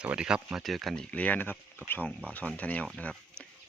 สวัสดีครับมาเจอกันอีกแล้วนะครับ กับช่องบ่าวซอนชาแนลนะครับ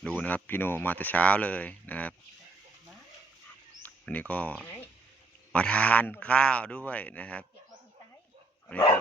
ดูนะครับพี่โนมาแต่เช้าเลยนะครับ วันนี้ก็มาทานข้าวด้วยนะครับวันนี้ก็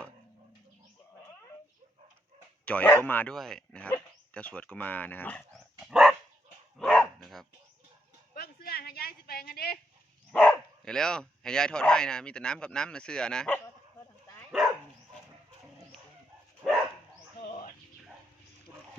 จ่อยก็มาด้วยนะครับเจ้าสวดก็มานะครับนะครับเบิ่งเสื้อให้ยายสิแปลงกันดิเดี๋ยวเร็วให้ยายทอดให้นะมีแต่น้ำกับน้ำนะเสื้อนะ โทษโทษทางซ้ายโท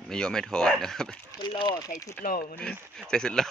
ษ ไม่ยอมไม่ทอดนะครับคุณโลใส่ชุดโลวันนี้ใส่สุดหล่อ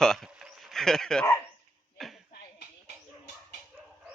ใส่ให้ดิ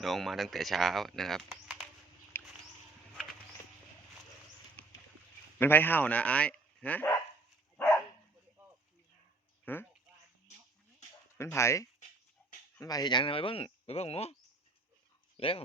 น้องมาตั้งแต่เช้านะครับ มันไผเห่านะไอ้ายฮะฮะมันไผมันไผเห็นยังนะไปเบิ้งไปเบิ้งเนาะเร็ว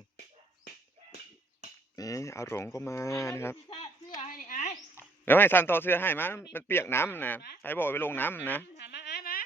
นี่เอาหลงก็มานะครับเสื้อให้นี่ไอ้ แล้วให้ซันต่อเสื้อให้มามันเปียกน้ำนะใครบอกไปลงน้ำนะหามาไอ้มา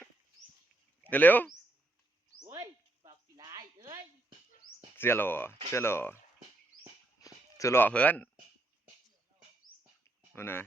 เดี๋ยวเร็วโอ้ยบอกสิลายเอ้ยเสื้อหล่อเสื้อหล่อเสื้อหล่อเพื่อนเอานะ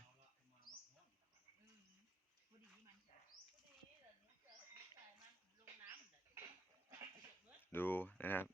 ดูนะครับ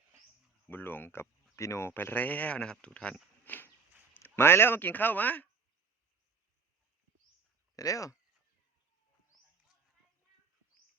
บุญหลวงกับพี่โนไปแล้วนะครับ ทุกท่าน มาแล้วมากินข้าวมา เร็ว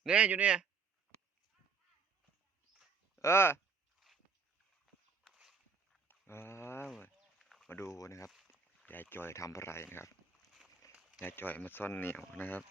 เนี่ยอยู่เนี่ยเอออ้าวมาดูนะครับยายจอยทำอะไรนะครับยายจอยมาซ่อนเหนียวนะครับ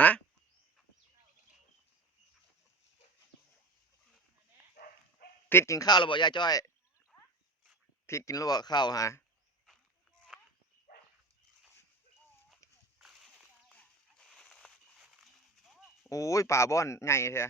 ฮะทิดกินข้าวแล้วบอกยายจอยทิดกินแล้วบอกข้าวฮะ อ้ยป่าบ้อนใหญ่แท้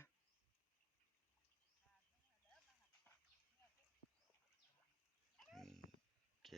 อืมโอเค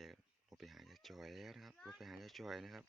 เราไปหายาจอยแล้วนะครับเราไปหายาจอยนะครับ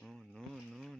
นู่นนู่นนู่น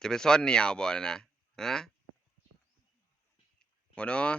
จะไปซ่อนเหนียวบ่นนะฮะบ่เนาะ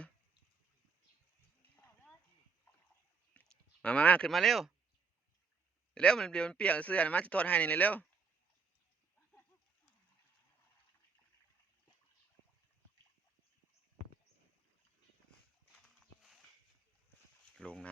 มามามาขึ้นมาเร็ว เร็วมันเดี๋ยวมันเปียกเสื้อนะมาจะทอดให้นี่เร็ว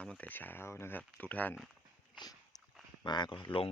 น้ำตั้งแต่เช้านะครับ ทุกท่าน มาก็ลง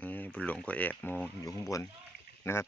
นี่บุญหลวงก็แอบมองอยู่ข้างบนนะครับ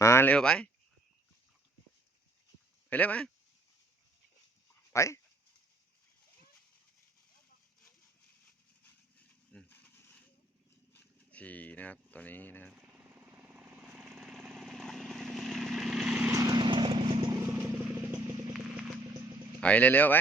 มาเร็วไป ไปเร็วมไปฉี่นะครับตอนนี้นะครับ เร็วๆไป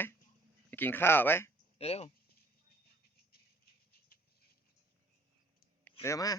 ไปกินข้าวไป เร็วเร็วมา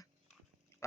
ไป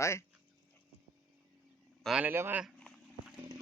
มาเร็วๆมา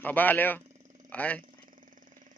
เข้าบ้านเร็ว ไป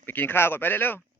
ไปกินข้าวก่อนไปเร็วๆ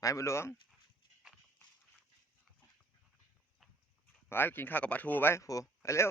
ไปบุญหลวงไปกินข้าวกับปลาทูไปฟูไปเร็ว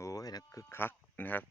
โอ้ยนะคึกคักนะครับ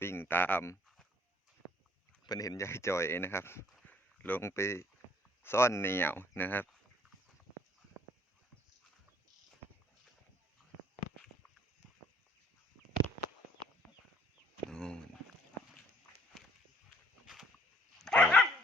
ปิ่งตามเป็นเห็นยายจอยนะครับ ลงไปซ่อนเหนียวนะครับ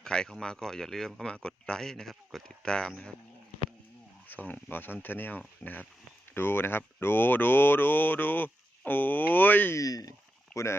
ใครเข้ามาก็อย่าลืมเข้ามากดไลค์นะครับ กดติดตามนะครับช่องบอสันชาแนลนะครับ ดูนะครับ ดูดูดูดูโอ้ยพูดนะ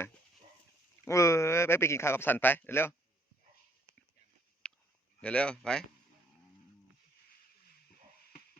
เอ้ยไปไปกินข้าวกับสันไปเร็วเร็วเร็วไป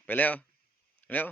ไปเร็วเร็ว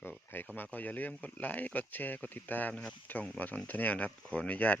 ก็ใครเข้ามาก็อย่าลืมกดไลค์กดแชร์กดติดตามนะครับ ช่องบอสันชาแนลนะครับ ขออนุญาต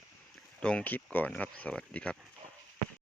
ลงคลิปก่อนนะครับ สวัสดีครับ